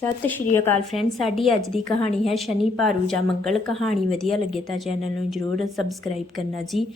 ਸਤਿ ਸ਼੍ਰੀ ਅਕਾਲ ਫਰੈਂਡ ਸਾਡੀ ਅੱਜ ਦੀ ਕਹਾਣੀ ਹੈ ਸ਼ਨੀ, ਭਾਰੂ ਜਾਂ ਮੰਗਲ ਕਹਾਣੀ। ਵਧੀਆ ਲੱਗੇ ਤਾਂ ਚੈਨਲ ਨੂੰ ਜਰੂਰ ਸਬਸਕ੍ਰਾਈਬ ਕਰਨਾ ਜੀ।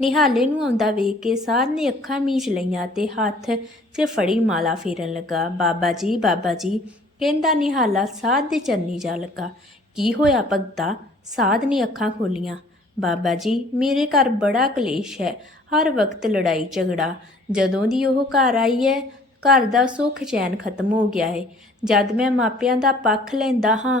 ਨਿਹਾਲੇ ਨੂੰ ਆਉਂਦਾ ਵੇਖ ਕੇ ਸਾਧ ਨੇ ਅੱਖਾਂ ਮੀਚ ਲਈਆਂ ਤੇ ਹੱਥ 'ਚ ਫੜੀ ਮਾਲਾ ਫੇਰਨ ਲੱਗਾ। ਬਾਬਾ ਜੀ ਬਾਬਾ ਜੀ, ਕਹਿੰਦਾ ਨਿਹਾਲਾ, ਸਾਧ ਦੇ ਚਰਨੀ ਜਾ ਲੱਗਾ। ਕੀ ਹੋਇਆ ਭਗਤਾ? ਸਾਧ ਨੇ ਅੱਖਾਂ ਖੋਲੀਆਂ। ਬਾਬਾ ਜੀ, ਮੇਰੇ ਘਰ ਬੜਾ ਕਲੇਸ਼ ਹੈ। ਹਰ ਵਕਤ ਲੜਾਈ ਝਗੜਾ। ਜਦੋਂ ਦੀ ਉਹ ਘਰ ਆਈ ਹੈ ਘਰ ਦਾ ਸੁੱਖ ਚੈਨ ਖਤਮ ਹੋ ਗਿਆ ਹੈ ਜਦ ਮੈਂ ਮਾਪਿਆਂ ਦਾ ਪੱਖ ਲੈਂਦਾ ਹਾਂ,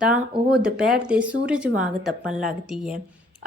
ਤਾਂ ਉਹ ਦੁਪਹਿਰ ਦੇ ਸੂਰਜ ਵਾਂਗ ਤਪਣ ਲੱਗਦੀ ਹੈ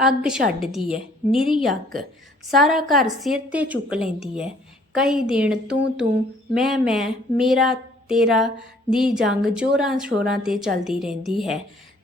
ਅੱਗ ਛੱਡਦੀ ਹੈ ਨਿਰੀ ਅੱਗ। ਸਾਰਾ ਘਰ ਸਿਰ ਤੇ ਚੁੱਕ ਲੈਂਦੀ ਹੈ ਕਈ ਦਿਨ ਤੂੰ ਤੂੰ, ਮੈਂ ਮੈਂ, ਮੇਰਾ ਤੇਰਾ ਦੀ ਜੰਗ ਜੋਰਾਂ ਸ਼ੋਰਾਂ ਤੇ ਚੱਲਦੀ ਰਹਿੰਦੀ ਹੈ।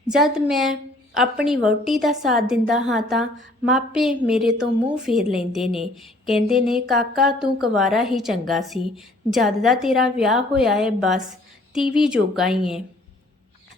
ਜਦ ਮੈਂ ਆਪਣੀ ਵਹੁਟੀ ਦਾ ਸਾਥ ਦਿੰਦਾ ਹਾਂ ਤਾਂ ਮਾਪੇ ਮੇਰੇ ਤੋਂ ਮੂੰਹ ਫੇਰ ਲੈਂਦੇ ਨੇ। ਕਹਿੰਦੇ ਨੇ, ਕਾਕਾ, ਤੂੰ ਕੁਵਾਰਾ ਹੀ ਚੰਗਾ ਸੀ। ਜਦ ਦਾ ਤੇਰਾ ਵਿਆਹ ਹੋਇਆ ਹੈ ਬਸ ਤੀਵੀ ਜੋਗਾ ਹੀ ਹੈ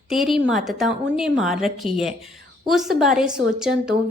ਤੇਰੀ ਮੱਤ ਤਾਂ ਉਹਨੇ ਮਾਰ ਰੱਖੀ ਹੈ ਉਸ ਬਾਰੇ ਸੋਚਣ ਤੋਂ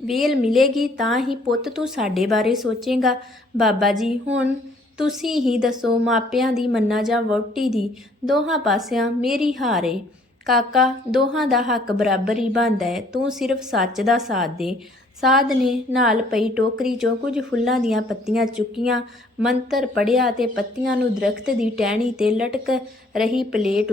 ਵੇਲ ਮਿਲੇਗੀ, ਤਾਂ ਹੀ ਪੁੱਤ ਤੂੰ ਸਾਡੇ ਬਾਰੇ ਸੋਚੇਗਾ। ਬਾਬਾ ਜੀ, ਹੁਣ ਤੁਸੀਂ ਹੀ ਦੱਸੋ, ਮਾਪਿਆਂ ਦੀ ਮੰਨਾ ਜਾਂ ਵਹੁਟੀ ਦੀ ਦੋਹਾਂ ਪਾਸਿਆਂ ਮੇਰੀ ਹਾਰੇ ਕਾਕਾ, ਦੋਹਾਂ ਦਾ ਹੱਕ ਬਰਾਬਰ ਹੀ ਬਣਦਾ ਹੈ। ਤੂੰ ਸਿਰਫ ਸੱਚ ਦਾ ਸਾਥ ਦੇ। ਸਾਧ ਨੇ ਨਾਲ ਪਈ ਟੋਕਰੀ ਚੋਂ ਕੁਝ ਫੁੱਲਾਂ ਦੀਆਂ ਪੱਤੀਆਂ ਚੁੱਕੀਆਂ। ਮੰਤਰ ਪੜਿਆ ਤੇ ਪੱਤੀਆਂ ਨੂੰ ਦਰਖਤ ਦੀ ਟਹਿਣੀ ਤੇ ਲਟਕ ਰਹੀ ਪਲੇਟ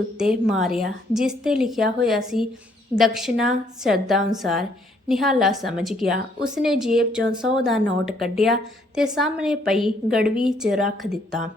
ਉੱਤੇ ਮਾਰਿਆ, ਜਿਸ ਤੇ ਲਿਖਿਆ ਹੋਇਆ ਸੀ, ਦਕਸ਼ਨਾ ਸ਼ਰਧਾ ਅਨੁਸਾਰ। ਨਿਹਾਲਾ ਸਮਝ ਗਿਆ। ਉਸਨੇ ਜੇਬ ਚੋਂ 100 ਦਾ ਨੋਟ ਕੱਢਿਆ ਤੇ ਸਾਹਮਣੇ ਪਈ ਗੜਵੀ 'ਚ ਰੱਖ ਦਿੱਤਾ।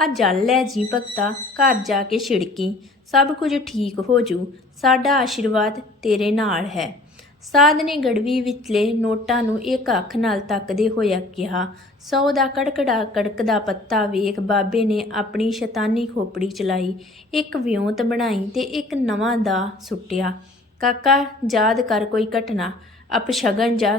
ਆ ਜਲ ਲੈ ਜੀ ਭਗਤਾ, ਘਰ ਜਾ ਕੇ ਛਿੜਕੀ। ਸਭ ਕੁਝ ਠੀਕ ਹੋ ਜੂ। ਸਾਡਾ ਆਸ਼ੀਰਵਾਦ ਤੇਰੇ ਨਾਲ ਹੈ। ਸਾਧ ਨੇ ਗੜਵੀ ਵਿਚਲੇ ਨੋਟਾਂ ਨੂੰ ਇੱਕ ਅੱਖ ਨਾਲ ਤੱਕਦੇ ਹੋਇਆ ਕਿਹਾ, ਸੌ ਦਾ ਕੜਕੜਾ ਕੜਕਦਾ ਪੱਤਾ ਵੇਖ, ਬਾਬੇ ਨੇ ਆਪਣੀ ਸ਼ੈਤਾਨੀ ਖੋਪੜੀ ਚਲਾਈ। ਇੱਕ ਵਿਉਂਤ ਬਣਾਈ ਤੇ ਇੱਕ ਨਵਾਂ ਦਾ ਸੁੱਟਿਆ। ਕਾਕਾ, ਯਾਦ ਕਰ ਕੋਈ ਘਟਨਾ। ਅਪਸ਼ਗਨ ਜਾਂ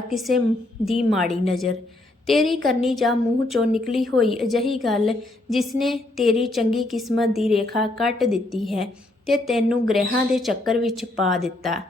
ਕਿਸੇ ਦੀ ਮਾੜੀ ਨਜ਼ਰ। ਤੇਰੀ ਕਰਨੀ ਜਾਂ ਮੂੰਹ ਚੋਂ ਨਿਕਲੀ ਹੋਈ ਅਜਿਹੀ ਗੱਲ ਜਿਸਨੇ ਤੇਰੀ ਚੰਗੀ ਕਿਸਮਤ ਦੀ ਰੇਖਾ ਕੱਟ ਦਿੱਤੀ ਹੈ ਤੇ ਤੈਨੂੰ ਗ੍ਰਹਿਾਂ ਦੇ ਚੱਕਰ ਵਿੱਚ ਪਾ ਦਿੱਤਾ।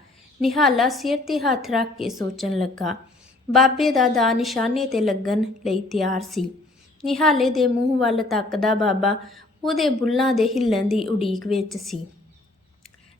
ਨਿਹਾਲਾ ਸਿਰ ਤੇ ਹੱਥ ਰੱਖ ਕੇ ਸੋਚਣ ਲੱਗਾ। ਬਾਬੇ ਦਾ ਦਾ ਨਿਸ਼ਾਨੇ ਤੇ ਲੱਗਣ ਲਈ ਤਿਆਰ ਸੀ। ਨਿਹਾਲੇ ਦੇ ਮੂੰਹ ਵੱਲ ਤੱਕਦਾ ਬਾਬਾ ਉਹਦੇ ਬੁੱਲਾਂ ਦੇ ਹਿੱਲਣ ਦੀ ਉਡੀਕ ਵਿੱਚ ਸੀ।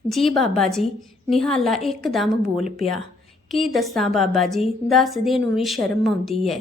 ਜੀ ਬਾਬਾ ਜੀ, ਨਿਹਾਲਾ ਇੱਕਦਮ ਬੋਲ ਪਿਆ। ਕੀ ਦੱਸਾਂ ਬਾਬਾ ਜੀ, ਦੱਸਦੇ ਨੂੰ ਵੀ ਸ਼ਰਮ ਆਉਂਦੀ ਹੈ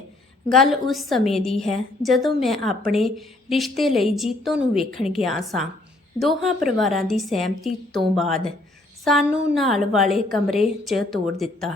ਗੱਲ ਉਸ ਸਮੇਂ ਦੀ ਹੈ ਜਦੋਂ ਮੈਂ ਆਪਣੇ ਰਿਸ਼ਤੇ ਲਈ ਜੀਤੋ ਨੂੰ ਵੇਖਣ ਗਿਆ ਸਾਂ। ਦੋਹਾਂ ਪਰਿਵਾਰਾਂ ਦੀ ਸਹਿਮਤੀ ਤੋਂ ਬਾਅਦ ਸਾਨੂੰ ਨਾਲ ਵਾਲੇ ਕਮਰੇ 'ਚ ਤੋੜ ਦਿੱਤਾ।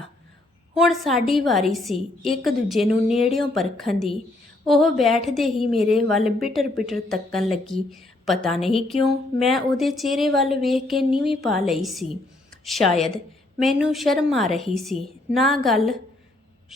ਹੁਣ ਸਾਡੀ ਵਾਰੀ ਸੀ ਇੱਕ ਦੂਜੇ ਨੂੰ ਨੇੜਿਓਂ ਪਰਖਣ ਦੀ। ਉਹ ਬੈਠਦੇ ਹੀ ਮੇਰੇ ਵੱਲ ਬਿਟਰ-ਬਿਟਰ ਤੱਕਣ ਲੱਗੀ। ਪਤਾ ਨਹੀਂ ਕਿਉਂ ਮੈਂ ਉਹਦੇ ਚਿਹਰੇ ਵੱਲ ਵੇਖ ਕੇ ਨੀਵੀਂ ਪਾ ਲਈ ਸੀ। ਸ਼ਾਇਦ ਮੈਨੂੰ ਸ਼ਰਮ ਆ ਰਹੀ ਸੀ। ਨਾ ਗੱਲ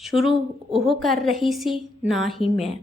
ਸ਼ੁਰੂ ਉਹ ਕਰ ਰਹੀ ਸੀ, ਨਾ ਹੀ ਮੈਂ।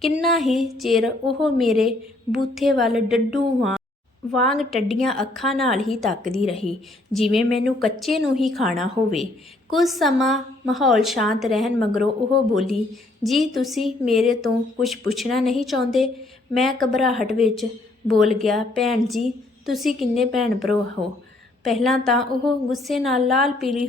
ਕਿੰਨਾ ਹੀ ਚਿਰ ਉਹ ਮੇਰੇ ਬੂਥੇ ਵੱਲ ਡੱਡੂ ਵਾਂ ਵਾਂਗ ਟੱਡੀਆਂ ਅੱਖਾਂ ਨਾਲ ਹੀ ਤੱਕਦੀ ਰਹੀ, ਜਿਵੇਂ ਮੈਨੂੰ ਕੱਚੇ ਨੂੰ ਹੀ ਖਾਣਾ ਹੋਵੇ। ਕੁਝ ਸਮਾਂ ਮਾਹੌਲ ਸ਼ਾਂਤ ਰਹਿਣ ਮਗਰੋਂ ਉਹ ਬੋਲੀ, ਜੀ, ਤੁਸੀਂ ਮੇਰੇ ਤੋਂ ਕੁਝ ਪੁੱਛਣਾ ਨਹੀਂ ਚਾਹੁੰਦੇ? ਮੈਂ ਘਬਰਾਹਟ ਵਿੱਚ ਬੋਲ ਗਿਆ, ਭੈਣ ਜੀ, ਤੁਸੀਂ ਕਿੰਨੇ ਭੈਣ ਭਰਾ ਹੋ? ਪਹਿਲਾਂ ਤਾਂ ਉਹ ਗੁੱਸੇ ਨਾਲ ਲਾਲ ਪੀਲੀ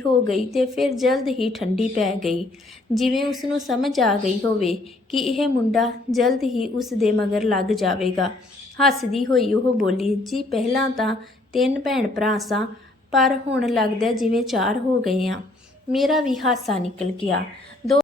ਹੋ ਗਈ ਤੇ ਫਿਰ ਜਲਦ ਹੀ ਠੰਡੀ ਪੈ ਗਈ। ਜਿਵੇਂ ਉਸ ਨੂੰ ਸਮਝ ਆ ਗਈ ਹੋਵੇ ਕਿ ਇਹ ਮੁੰਡਾ ਜਲਦ ਹੀ ਉਸ ਦੇ ਮਗਰ ਲੱਗ ਜਾਵੇਗਾ। ਹੱਸਦੀ ਹੋਈ ਉਹ ਬੋਲੀ, ਜੀ, ਪਹਿਲਾਂ ਤਾਂ ਤਿੰਨ ਭੈਣ ਭਰਾ ਸਾਂ, ਪਰ ਹੁਣ ਲੱਗਦਾ ਜਿਵੇਂ ਚਾਰ ਹੋ ਗਏ ਆ। ਮੇਰਾ ਵੀ ਹਾਸਾ ਨਿਕਲ ਗਿਆ। ਦੋ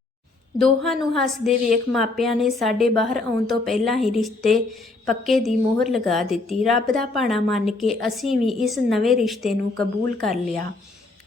ਦੋਹਾਂ ਨੂੰ ਹੱਸਦੇ ਵੇਖ ਮਾਪਿਆਂ ਨੇ ਸਾਡੇ ਬਾਹਰ ਆਉਣ ਤੋਂ ਪਹਿਲਾਂ ਹੀ ਰਿਸ਼ਤੇ ਪੱਕੇ ਦੀ ਮੋਹਰ ਲਗਾ ਦਿੱਤੀ। ਰੱਬ ਦਾ ਭਾਣਾ ਮੰਨ ਕੇ ਅਸੀਂ ਵੀ ਇਸ ਨਵੇਂ ਰਿਸ਼ਤੇ ਨੂੰ ਕਬੂਲ ਕਰ ਲਿਆ।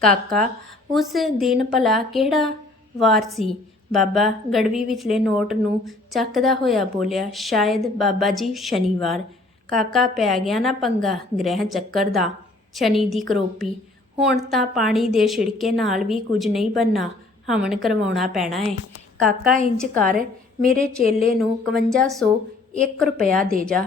ਕਾਕਾ, ਉਸ ਦਿਨ ਭਲਾ ਕਿਹੜਾ ਵਾਰ ਸੀ? ਬਾਬਾ ਗੜਵੀ ਵਿਚਲੇ ਨੋਟ ਨੂੰ ਚੱਕਦਾ ਹੋਇਆ ਬੋਲਿਆ, ਸ਼ਾਇਦ ਬਾਬਾ ਜੀ ਸ਼ਨੀਵਾਰ। ਕਾਕਾ, ਪੈ ਗਿਆ ਨਾ ਪੰਗਾ ਗ੍ਰਹਿ ਚੱਕਰ ਦਾ, ਸ਼ਨੀ ਦੀ ਕਰੋਪੀ। ਹੁਣ ਤਾਂ ਪਾਣੀ ਦੇ ਛਿੜਕੇ ਨਾਲ ਵੀ ਕੁਝ ਨਹੀਂ ਬੰਨਾ, ਹਵਨ ਕਰਵਾਉਣਾ ਪੈਣਾ ਹੈ ਕਾਕਾ ਇੰਜ ਕਰ, ਮੇਰੇ ਚੇਲੇ ਨੂੰ 5100 1 ਰੁਪਿਆ ਦੇ ਜਾ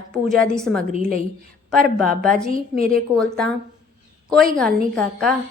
ਪੂਜਾ ਦੀ ਸਮਗਰੀ ਲਈ। ਪਰ ਬਾਬਾ ਜੀ, ਮੇਰੇ ਕੋਲ ਤਾਂ ਕੋਈ ਗੱਲ ਨਹੀਂ ਕਾਕਾ।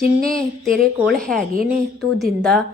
ਜਿੰਨੇ ਤੇਰੇ ਕੋਲ ਹੈਗੇ ਨੇ, ਤੂੰ ਦਿੰਦਾ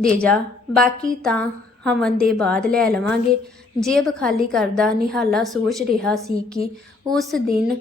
ਦੇ ਜਾ। ਬਾਕੀ ਤਾਂ ਹਵਨ ਦੇ ਬਾਅਦ ਲੈ ਲਵਾਂਗੇ। ਜੇਬ ਖਾਲੀ ਕਰਦਾ ਨਿਹਾਲਾ ਸੋਚ ਰਿਹਾ ਸੀ ਕਿ ਉਸ ਦਿਨ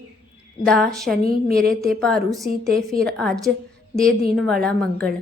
ਦਾ ਸ਼ਨੀ ਮੇਰੇ ਤੇ ਭਾਰੂ ਸੀ ਤੇ ਫਿਰ ਅੱਜ ਦੇ ਦਿਨ ਵਾਲਾ ਮੰਗਲ।